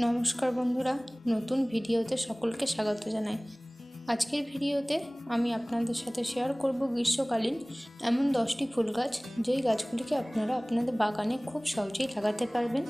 নমস্কার বন্ধুরা, নতুন ভিডিওতে সকলকে স্বাগত জানাই। আজকের ভিডিওতে আমি আপনাদের সাথে শেয়ার করব গ্রীষ্মকালীন এমন দশটি ফুল গাছ, যেই গাছগুলিকে আপনারা আপনাদের বাগানে খুব সহজেই লাগাতে পারবেন।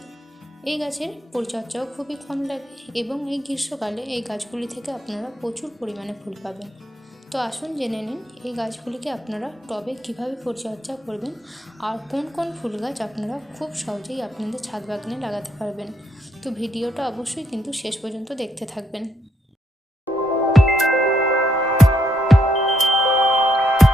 এই গাছের পরিচর্যাও খুবই কম লাগে এবং এই গ্রীষ্মকালে এই গাছগুলি থেকে আপনারা প্রচুর পরিমাণে ফুল পাবেন। তো আসুন জেনে নিন, এই গাছগুলিকে আপনারা টবে কীভাবে পরিচর্যা করবেন আর কোন কোন ফুল গাছ আপনারা খুব সহজেই আপনাদের ছাদ বাগানে লাগাতে পারবেন। তো ভিডিওটা অবশ্যই কিন্তু শেষ পর্যন্ত দেখতে থাকবেন।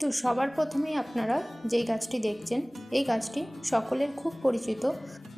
তো সবার প্রথমেই আপনারা যেই গাছটি দেখছেন, এই গাছটি সকলের খুব পরিচিত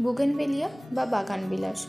বুগেনবেলিয়া বা বাগান বিলাস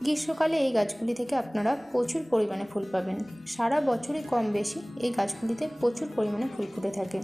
গ্রীষ্মকালে এই গাছগুলি থেকে আপনারা প্রচুর পরিমাণে ফুল পাবেন। সারা বছরই কম বেশি এই গাছগুলিতে প্রচুর পরিমাণে ফুল ফুটে থাকে।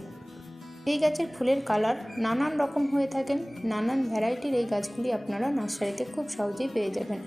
এই গাছের ফুলের কালার নানান রকম হয়ে থাকেন। নানান ভ্যারাইটির এই গাছগুলি আপনারা নার্সারিতে খুব সহজেই পেয়ে যাবেন।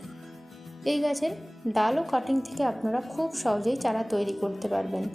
এই গাছের ডাল ও কাটিং থেকে আপনারা খুব সহজেই চারা তৈরি করতে পারবেন।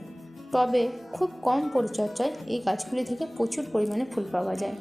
তবে খুব কম পরিচর্যায় এই গাছগুলি থেকে প্রচুর পরিমাণে ফুল পাওয়া যায়।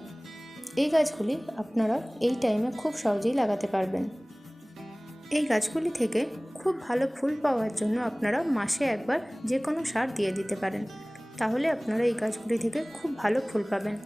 এই গাছগুলি আপনারা এই টাইমে খুব সহজেই লাগাতে পারবেন। এই গাছগুলি থেকে খুব ভালো ফুল পাওয়ার জন্য আপনারা মাসে একবার যে কোনো সার দিয়ে দিতে পারেন। তাহলে আপনারা এই গাছগুলি থেকে খুব ভালো ফুল পাবেন।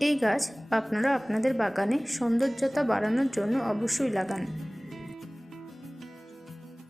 এই গাছ আপনারা আপনাদের বাগানে সৌন্দর্যতা বাড়ানোর জন্য অবশ্যই লাগান।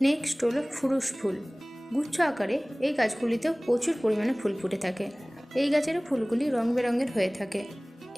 নেক্সট হলো ফুরুষ ফুল। গুচ্ছ আকারে এই গাছগুলিতেও প্রচুর পরিমাণে ফুল ফুটে থাকে। এই গাছেরও ফুলগুলি রং বেরঙের হয়ে থাকে।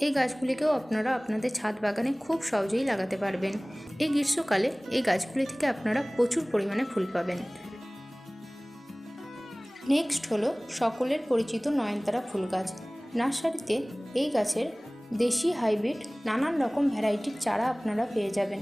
এই গাছগুলিকেও আপনারা আপনাদের ছাদ বাগানে খুব সহজেই লাগাতে পারবেন। এই গ্রীষ্মকালে এই গাছগুলি থেকে আপনারা প্রচুর পরিমাণে ফুল পাবেন। নেক্সট হলো সকলের পরিচিত নয়নতারা ফুল গাছ। নার্সারিতে এই গাছের দেশি হাইব্রিড নানান রকম ভ্যারাইটির চারা আপনারা পেয়ে যাবেন।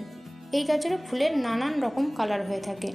এই গাছেরও ফুলের নানান রকম কালার হয়ে থাকে।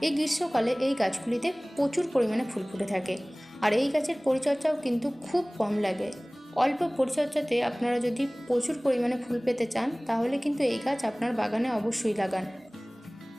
এই গ্রীষ্মকালে এই গাছগুলিতে প্রচুর পরিমাণে ফুল ফুটে থাকে। আর এই গাছের পরিচর্যাও কিন্তু খুব কম লাগে। অল্প পরিচর্যাতে আপনারা যদি প্রচুর পরিমাণে ফুল পেতে চান, তাহলে কিন্তু এই গাছ আপনার বাগানে অবশ্যই লাগান।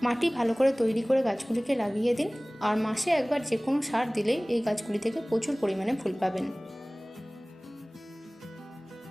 মাটি ভালো করে তৈরি করে গাছগুলিকে লাগিয়ে দিন আর মাসে একবার যে কোনো সার দিলেই এই গাছগুলি থেকে প্রচুর পরিমাণে ফুল পাবেন।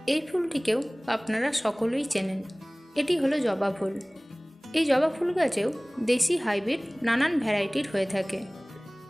এই ফুলটিকেও আপনারা সকলেই চেনেন। এটি হলো জবা ফুল। এই জবা ফুল গাছেও দেশি হাইব্রিড নানান ভ্যারাইটির হয়ে থাকে।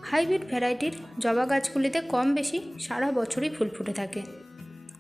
হাইব্রিড ভ্যারাইটির জবা গাছগুলিতে কম বেশি সারা বছরই ফুল ফুটে থাকে।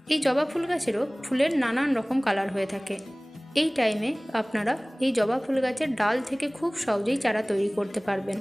এই জবা ফুল গাছেরও ফুলের নানান রকম কালার হয়ে থাকে। এই টাইমে আপনারা এই জবা ফুল গাছের ডাল থেকে খুব সহজেই চারা তৈরি করতে পারবেন।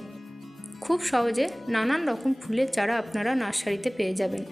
খুব সহজে নানান রকম ফুলের চারা আপনারা নার্সারিতে পেয়ে যাবেন।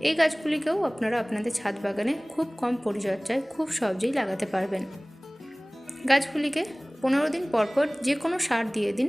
এই গাছগুলিকেও আপনারা আপনাদের ছাদ বাগানে খুব কম পরিচর্যায় খুব সহজেই লাগাতে পারবেন। গাছগুলিকে পনেরো দিন পরপর যে কোনো সার দিয়ে দিন,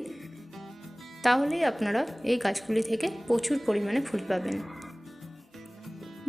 তাহলেই আপনারা এই গাছগুলি থেকে প্রচুর পরিমাণে ফুল পাবেন।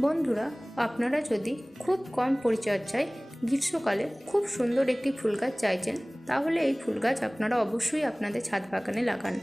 বন্ধুরা, আপনারা যদি খুব কম পরিচর্যায় গ্রীষ্মকালে খুব সুন্দর একটি ফুল গাছ চাইছেন, তাহলে এই ফুল গাছ আপনারা অবশ্যই আপনাদের ছাদ বাগানে লাগান।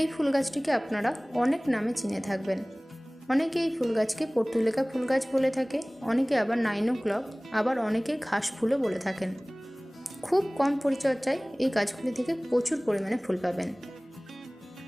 এই ফুল গাছটিকে আপনারা অনেক নামে চিনে থাকবেন। অনেকে এই ফুল গাছকে পর্তুলেকা ফুল গাছ বলে থাকে, অনেকে আবার নাইনো ক্লক আবার অনেকে ঘাস ফুলও বলে থাকেন। খুব কম পরিচর্যায় এই গাছগুলি থেকে প্রচুর পরিমাণে ফুল পাবেন।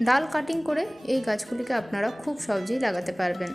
ডাল কাটিং করে এই গাছগুলিকে আপনারা খুব সহজেই লাগাতে পারবেন।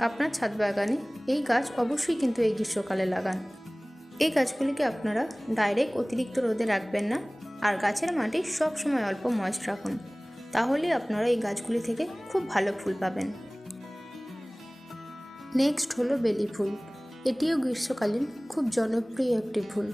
আপনার ছাদ বাগানে এই গাছ অবশ্যই কিন্তু এই গ্রীষ্মকালে লাগান। এই গাছগুলিকে আপনারা ডাইরেক্ট অতিরিক্ত রোদে রাখবেন না আর গাছের মাটি সব সময় অল্প ময়েস্ট রাখুন। তাহলে আপনারা এই গাছগুলি থেকে খুব ভালো ফুল পাবেন। নেক্সট হলো বেলি ফুল। এটিও গ্রীষ্মকালীন খুব জনপ্রিয় একটি ফুল।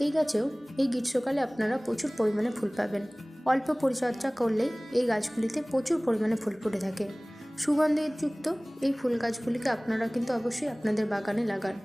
এই গাছেও এই গ্রীষ্মকালে আপনারা প্রচুর পরিমাণে ফুল পাবেন। অল্প পরিচর্যা করলেই এই গাছগুলিতে প্রচুর পরিমাণে ফুল ফুটে থাকে। সুগন্ধযুক্ত এই ফুল গাছগুলিকে আপনারা কিন্তু অবশ্যই আপনাদের বাগানে লাগান।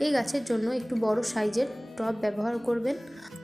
এই গাছের জন্য একটু বড় সাইজের টব ব্যবহার করবেন।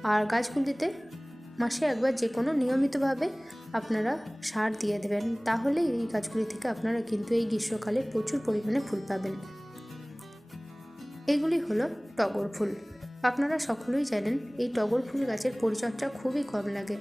আর গাছগুলিতে মাসে একবার যে কোনো নিয়মিতভাবে আপনারা সার দিয়ে দেবেন, তাহলেই এই গাছগুলি থেকে আপনারা কিন্তু এই গ্রীষ্মকালে প্রচুর পরিমাণে ফুল পাবেন। এগুলি হলো টগর ফুল। আপনারা সকলেই জানেন এই টগর ফুল গাছের পরিচর্যা খুবই কম লাগে।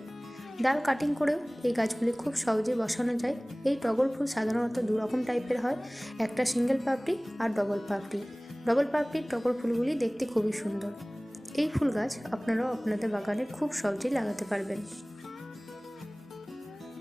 ডাল কাটিং করেও এই গাছগুলি খুব সহজে বসানো যায়। এই টগর ফুল সাধারণত দু রকম টাইপের হয়, একটা সিঙ্গেল পাপড়ি আর ডবল পাপড়ি। ডবল পাপড়ির টগর ফুলগুলি দেখতে খুবই সুন্দর। এই ফুল গাছ আপনারাও আপনাদের বাগানে খুব সহজেই লাগাতে পারবেন।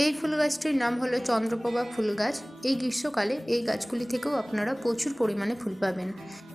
এই ফুল গাছটির নাম হলো চন্দ্রপ্রভা ফুল গাছ। এই গ্রীষ্মকালে এই গাছগুলি থেকেও আপনারা প্রচুর পরিমাণে ফুল পাবেন।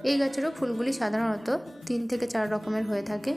এই গাছেরও ফুলগুলি সাধারণত তিন থেকে চার রকমের হয়ে থাকে।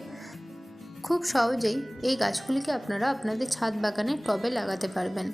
খুব সহজেই এই গাছগুলিকে আপনারা আপনাদের ছাদ বাগানে টবে লাগাতে পারবেন।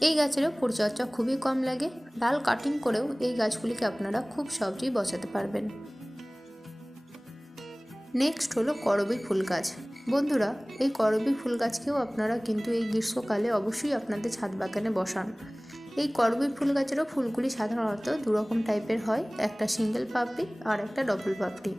এই গাছেরও পরিচর্যা খুবই কম লাগে। ডাল কাটিং করেও এই গাছগুলিকে আপনারা খুব সহজেই বসাতে পারবেন। নেক্সট হলো করবী ফুল গাছ। বন্ধুরা, এই করবী ফুল গাছকেও আপনারা কিন্তু এই গ্রীষ্মকালে অবশ্যই আপনাদের ছাদ বাগানে বসান। এই করবী ফুল গাছেরও ফুলগুলি সাধারণত দুরকম টাইপের হয়। একটা সিঙ্গেল পাপড়ি আর একটা ডবল পাপড়ি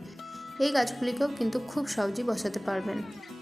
এই গাছগুলিকেও কিন্তু খুব সহজেই বসাতে পারবেন।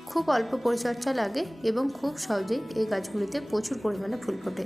খুব অল্প পরিচর্যা লাগে এবং খুব সহজেই এই গাছগুলিতে প্রচুর পরিমাণে ফুল ফোটে।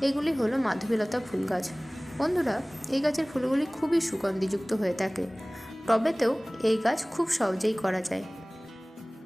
এগুলি হলো মাধবীলতা ফুল গাছ। বন্ধুরা, এই গাছের ফুলগুলি খুবই সুগন্ধিযুক্ত হয়ে থাকে। টবেতেও এই গাছ খুব সহজেই করা যায়।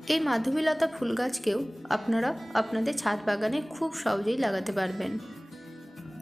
এই মাধবীলতা ফুল গাছকেও আপনারা আপনাদের ছাদ বাগানে খুব সহজেই লাগাতে পারবেন।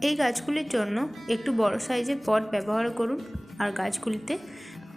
এই গাছগুলির জন্য একটু বড় সাইজের পট ব্যবহার করুন আর গাছগুলিতে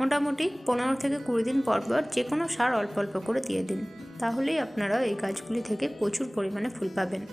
মোটামুটি পনেরো থেকে কুড়ি দিন পর পর যে কোনো সার অল্প অল্প করে দিয়ে দিন। তাহলেই আপনারা এই গাছগুলি থেকে প্রচুর পরিমাণে ফুল পাবেন।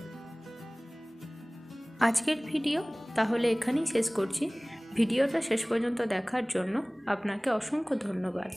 আজকের ভিডিও তাহলে এখানেই শেষ করছি। ভিডিওটা শেষ পর্যন্ত দেখার জন্য আপনাকে অসংখ্য ধন্যবাদ।